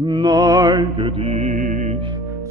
Neige dich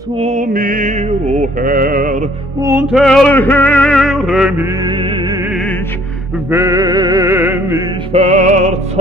zu mir, o oh Herr, und erhöre mich, wenn ich verzage.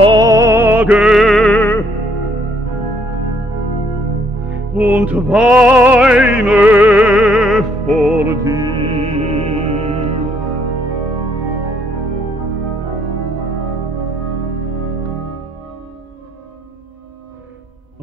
Und weine vor dir.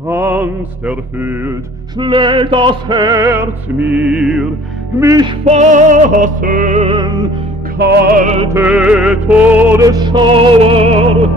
Angst erfüllt, schlägt das Herz mir, mich fassen kalte Todesschauer.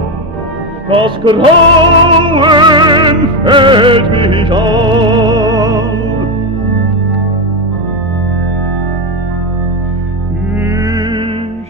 Das Grauen fällt mich an.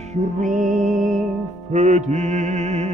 Ich rufe dich.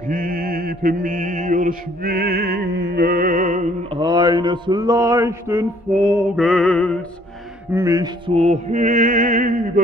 gib mir Schwingen eines leichten Vogels, mich zu heben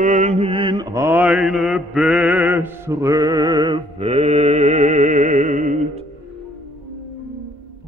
in eine bessere Welt.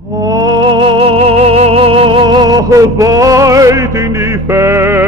Ach, weit in die Ferne,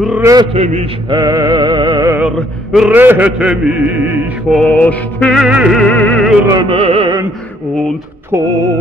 Rette mich, Herr, rette mich vor Stürmen und Tod.